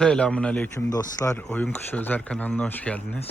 Selamun aleyküm dostlar. Oyun Kuşu Özel kanalına hoş geldiniz.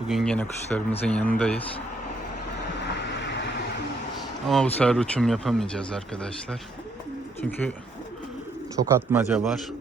Bugün yine kuşlarımızın yanındayız. Ama bu sefer uçum yapamayacağız arkadaşlar. Çünkü çok atmaca var.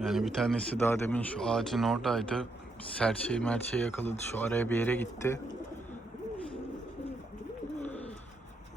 Yani bir tanesi daha demin şu ağacın oradaydı. Serçeyi merçeyi yakaladı. Şu araya bir yere gitti.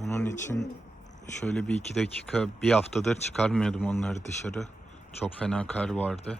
Onun için şöyle bir iki dakika bir haftadır çıkarmıyordum onları dışarı. Çok fena kar vardı.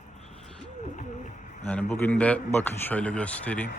Yani bugün de bakın şöyle göstereyim.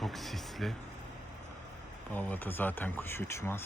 Çok sisli. Havada zaten kuş uçmaz.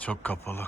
Çok kapalı.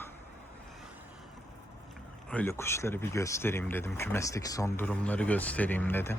Öyle kuşları bir göstereyim dedim. Kümesteki son durumları göstereyim dedim.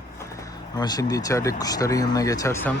Ama şimdi içerideki kuşların yanına geçersem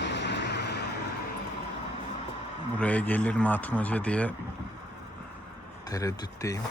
buraya gelir mi atmaca diye tereddütteyim.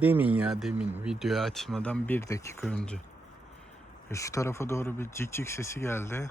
Demin ya demin videoyu açmadan bir dakika önce. E şu tarafa doğru bir cik cik sesi geldi.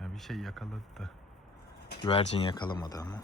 Ya bir şey yakaladı da. Güvercin yakalamadı ama.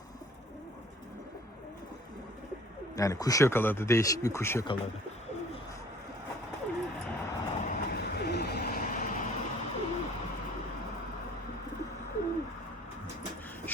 Yani kuş yakaladı. Değişik bir kuş yakaladı.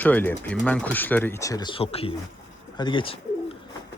Şöyle yapayım. Ben kuşları içeri sokayım. Hadi geç.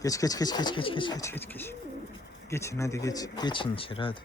Geç geç geç geç geç geç geç geç geç. Geçin hadi geç. Geçin içeri hadi.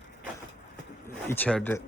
İçeride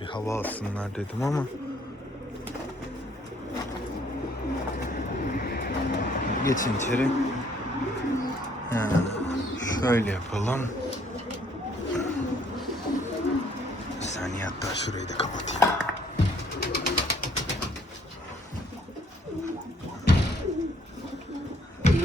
bir hava alsınlar dedim ama geçin içeri. Ha, şöyle yapalım. Bir saniye hatta şurayı da kapatayım.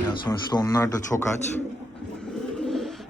Ya sonuçta onlar da çok aç.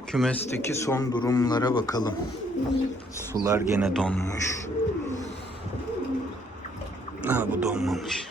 Kümesteki son durumlara bakalım. Sular gene donmuş. Ha bu donmamış.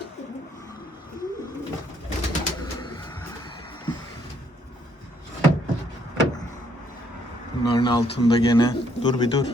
Bunların altında gene dur bir dur.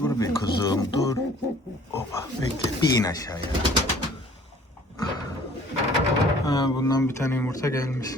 Dur bir kuzum dur. Oba bekle bir in aşağıya. Ha, bundan bir tane yumurta gelmiş.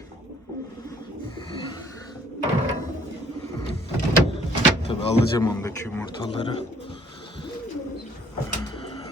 Tabi alacağım ondaki yumurtaları.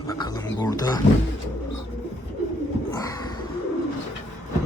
Bakalım burada.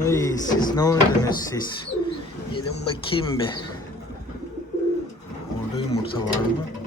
Ay siz ne oldunuz siz? Gelin bakayım bir. Orada yumurta var mı?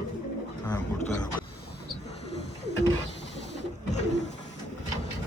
Ha burada.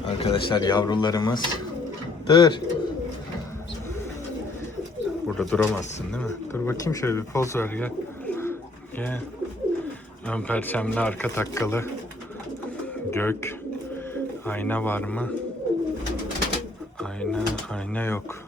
Arkadaşlar yavrularımız. Dur. Burada duramazsın değil mi? Dur bakayım şöyle bir poz ver gel. Gel. Ön perçemli arka takkalı. Gök. Ayna var mı? Ayna, ayna yok.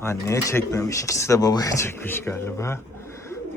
Anneye çekmemiş. İkisi de babaya çekmiş galiba.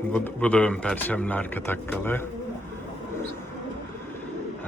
Bu, bu da ön perçemli arka takkalı.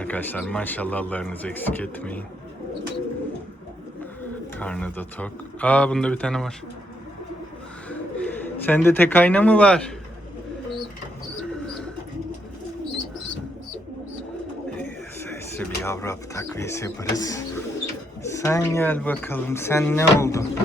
Arkadaşlar maşallah Allah'ınızı eksik etmeyin. Karnı da tok. Aa bunda bir tane var. Sende tek ayna mı var? Size bir yavru hapı takviyesi yaparız. Sen gel bakalım. Sen ne oldun?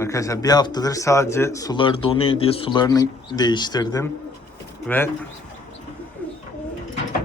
Arkadaşlar bir haftadır sadece suları donuyor diye sularını değiştirdim. Ve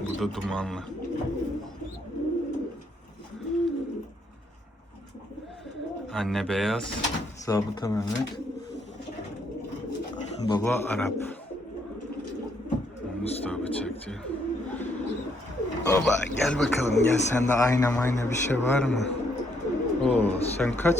bu da dumanlı. Anne beyaz, zabıta Mehmet. Baba Arap. Mustafa Bıçakçı. Baba gel bakalım gel sende ayna mayna bir şey var mı? Oo sen kaç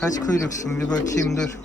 kaç kuyruksun bir bakayım dur.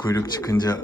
Kuyruk çıkınca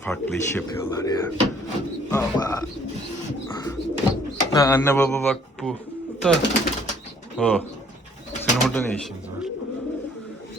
farklı iş yapıyorlar ya. Baba. Ha, anne baba bak bu. Da. Oh. Senin orada ne işin var?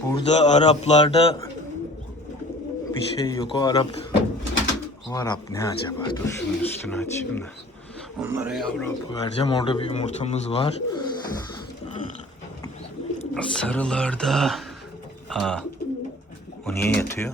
Burada Araplarda bir şey yok. O Arap o Arap ne acaba? Dur şunun üstünü açayım da. Onlara yavru hapı vereceğim. Orada bir yumurtamız var. Sarılarda... Aa, o niye yatıyor?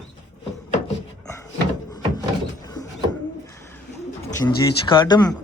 İkinciyi çıkardım.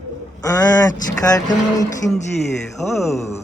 Aa, çıkardım mı ikinciyi? Oh,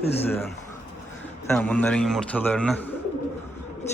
kızım. Tamam bunların yumurtalarını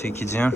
çekeceğim.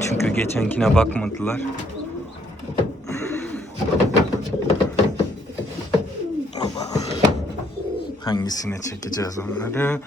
Çünkü geçenkine bakmadılar. Hangisine çekeceğiz onları?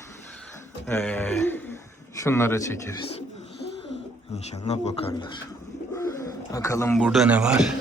Ee, şunlara çekeriz. İnşallah bakarlar. Bakalım burada ne var?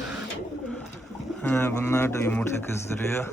Ha, bunlar da yumurta kızdırıyor.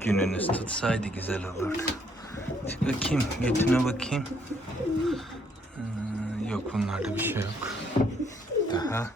Gününüz tutsaydı güzel olurdu. Çık bakayım, götüne bakayım. Ee, yok bunlarda bir şey yok. Daha.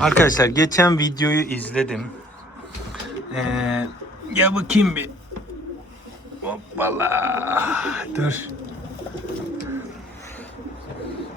Arkadaşlar geçen videoyu izledim. Ee, ya bakayım bir. Hoppala. Dur.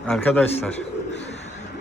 Arkadaşlar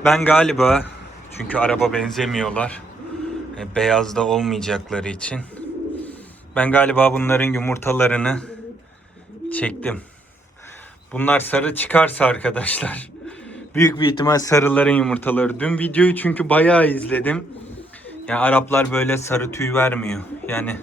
ben galiba çünkü araba benzemiyorlar. e, Beyazda olmayacakları için. Ben galiba bunların yumurtalarını çektim. Bunlar sarı çıkarsa arkadaşlar büyük bir ihtimal sarıların yumurtaları. Dün videoyu çünkü bayağı izledim. Ya Araplar böyle sarı tüy vermiyor. Yani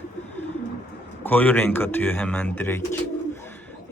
koyu renk atıyor hemen direkt.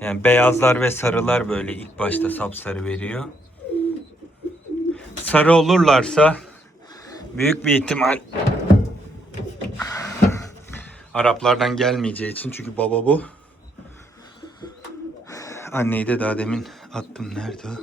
Yani beyazlar ve sarılar böyle ilk başta sapsarı veriyor. Sarı olurlarsa büyük bir ihtimal Araplardan gelmeyeceği için çünkü baba bu. Anneyi de daha demin attım. Nerede o?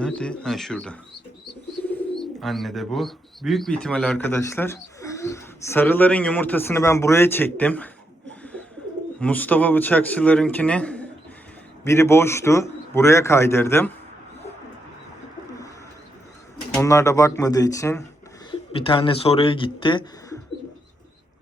Nerede? Ha şurada. Anne de bu. Büyük bir ihtimal arkadaşlar. Sarıların yumurtasını ben buraya çektim. Mustafa bıçakçılarınkini biri boştu. Buraya kaydırdım. Onlar da bakmadığı için bir tane oraya gitti.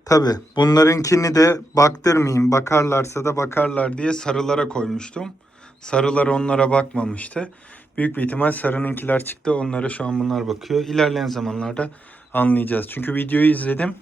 Tabi bunlarınkini de baktırmayayım. Bakarlarsa da bakarlar diye sarılara koymuştum. Sarılar onlara bakmamıştı. Büyük bir ihtimal sarınınkiler çıktı. Onlara şu an bunlar bakıyor. İlerleyen zamanlarda anlayacağız. Çünkü videoyu izledim.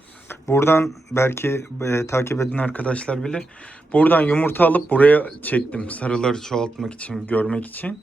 Buradan belki e, takip eden arkadaşlar bilir. Buradan yumurta alıp buraya çektim. Sarıları çoğaltmak için, görmek için.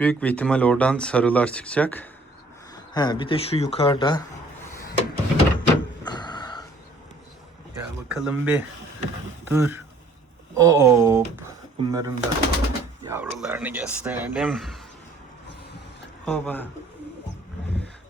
Büyük bir ihtimal oradan sarılar çıkacak. Ha bir de şu yukarıda. Gel bakalım bir. Dur. Hop. Bunların da yavrularını gösterelim. Hoba.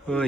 Hoppa.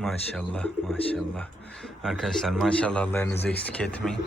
Maşallah maşallah. Arkadaşlar maşallahlarınızı eksik etmeyin.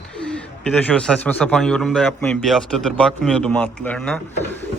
Bir de şöyle saçma sapan yorumda yapmayın. Bir haftadır bakmıyordum atlarına.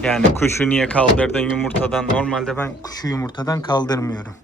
Yani kuşu niye kaldırdın yumurtadan? Normalde ben kuşu yumurtadan kaldırmıyorum.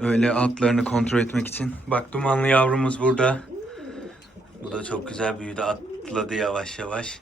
Öyle atlarını kontrol etmek için. Bak dumanlı yavrumuz burada. Bu da çok güzel büyüdü. Atladı yavaş yavaş.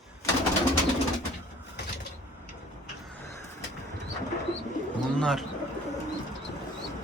Bunlar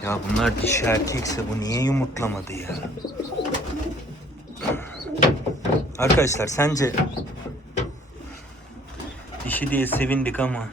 ya bunlar dişi erkekse bu niye yumurtlamadı ya? Arkadaşlar sence dişi diye sevindik ama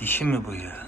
dişi mi bu ya?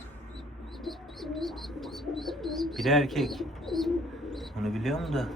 Bir de erkek. Onu biliyorum da.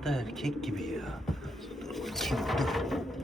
O da erkek gibi ya. Dur bakayım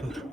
dur dur.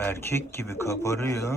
Erkek gibi kabarıyor.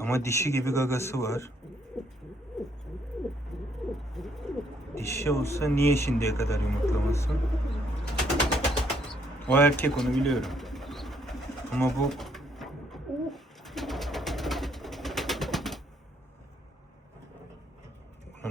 Ama dişi gibi gagası var. Dişi olsa niye şimdiye kadar yumurtlamasın? O erkek onu biliyorum. Ama bu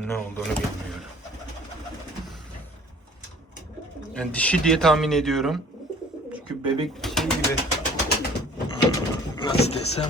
ne olduğunu bilmiyorum. Yani dişi diye tahmin ediyorum. Çünkü bebek şey gibi nasıl desem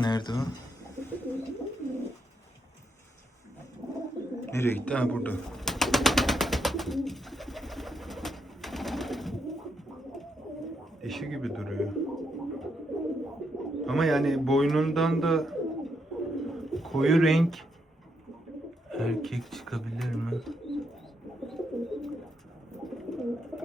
Nerede o? Nereye gitti? Ha burada. Dişi gibi duruyor. Ama yani boynundan da koyu renk erkek çıkabilir mi?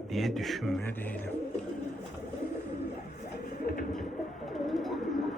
diye düşünmüyor değilim.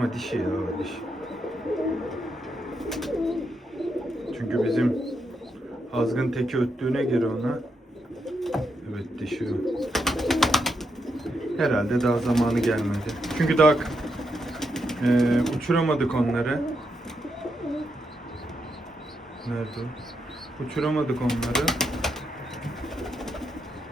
Ama dişi ya dişi. Çünkü bizim azgın teki öttüğüne göre ona evet dişi o. Herhalde daha zamanı gelmedi. Çünkü daha eee, uçuramadık onları. Nerede? Uçuramadık onları.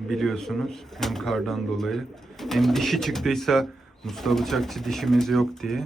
Biliyorsunuz hem kardan dolayı hem dişi çıktıysa Mustafa Bıçakçı dişimiz yok diye.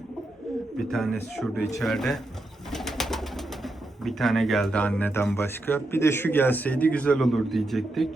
Bir tanesi şurada içeride. Bir tane geldi anneden başka. Bir de şu gelseydi güzel olur diyecektik.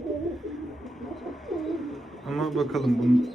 Ama bakalım bun,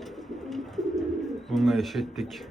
bununla eşittik.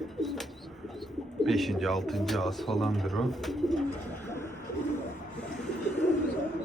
Beşinci, altıncı ağız falandır o.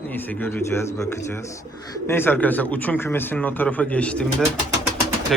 Neyse göreceğiz, bakacağız. Neyse arkadaşlar uçum kümesinin o tarafa geçtiğimde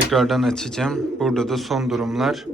tekrardan açacağım. Burada da son durumlar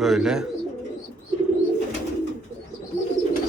böyle.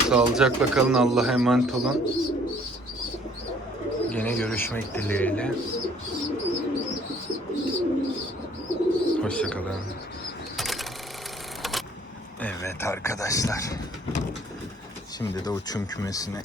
Sağlıcakla kalın, Allah'a emanet olun. Yine görüşmek dileğiyle. Hoşçakalın. Evet arkadaşlar. Şimdi de uçum kümesine.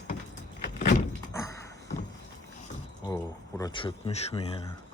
Oo, bura çökmüş mü ya?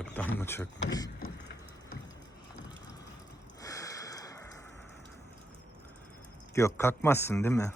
Ağırlıktan mı çökmüş? Yok kalkmazsın değil mi?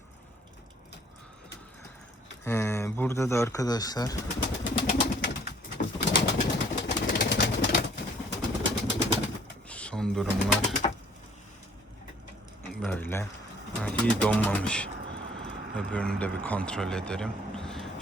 Ee, burada da arkadaşlar son durumlar böyle. Ha, iyi donmamış. Öbürünü de bir kontrol ederim.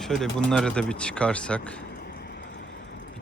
Şöyle bunları da bir çıkarsak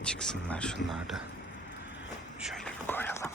çıksınlar şunlar da. Şöyle bir koyalım.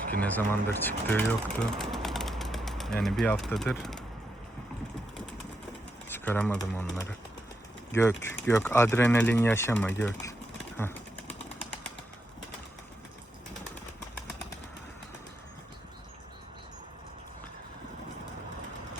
Çünkü ne zamandır çıktığı yoktu. Yani bir haftadır çıkaramadım onları. Gök, gök, adrenalin yaşama gök.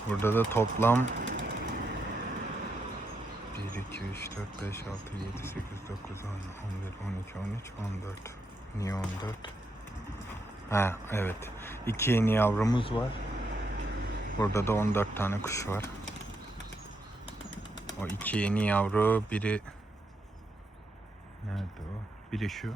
Burada da toplam 1, 2, 3, 4, 5, 6, 7, 8, 9, 10, 11, 12, 13, 14. Niye 14? Ha evet. İki yeni yavrumuz var. Burada da 14 tane kuş var. O iki yeni yavru biri nerede o? Biri şu.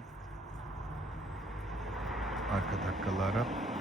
Arka dakikalı Arap.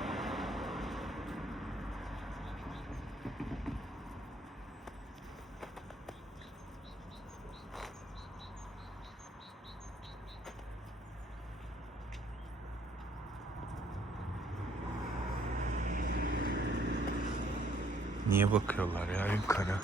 Niye bakıyorlar ya yukarı?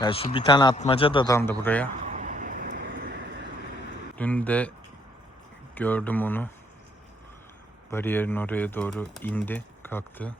Ya şu bir tane atmaca dadandı buraya. Dün de gördüm onu. Bariyerin oraya doğru indi, kalktı.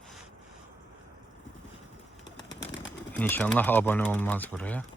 İnşallah abone olmaz buraya.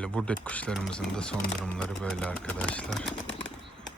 Öyle buradaki kuşlarımızın da son durumları böyle arkadaşlar.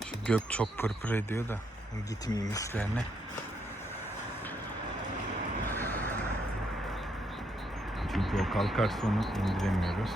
Şu gök çok pırpır ediyor da gitmeyeyim üstlerine. Çünkü o kalkarsa onu indiremiyoruz.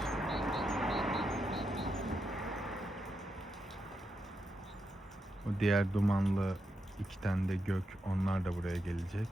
O diğer dumanlı iki tane de gök onlar da buraya gelecek.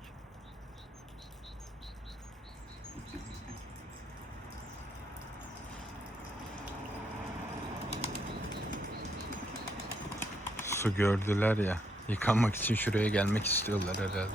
Su gördüler ya. Yıkanmak için şuraya gelmek istiyorlar herhalde.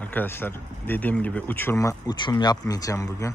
Arkadaşlar dediğim gibi uçurma uçum yapmayacağım bugün.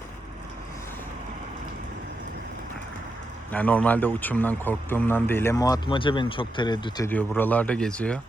Yani normalde uçumdan korktuğumdan değil. Hem o atmaca beni çok tereddüt ediyor. Buralarda geziyor.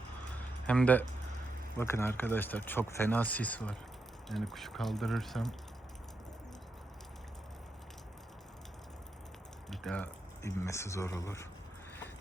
Hem de Bakın arkadaşlar çok fena sis var. Yani kuşu kaldırırsam bir daha inmesi zor olur.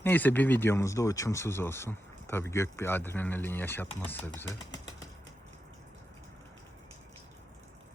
Neyse bir videomuzda uçumsuz olsun. Tabi gök bir adrenalin yaşatmazsa bize.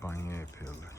Banyo yapıyorlar.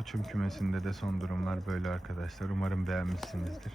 Uçum kümesinde de son durumlar böyle arkadaşlar. Umarım beğenmişsinizdir.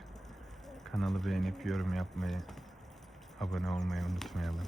Kanalı beğenip yorum yapmayı, abone olmayı unutmayalım.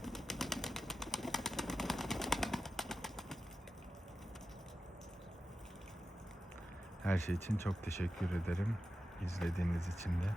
Her şey için çok teşekkür ederim. İzlediğiniz için de.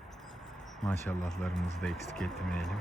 Maşallahlarımızı da eksik etmeyelim.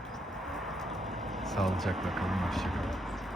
Sağlıcakla kalın. Hoşçakalın.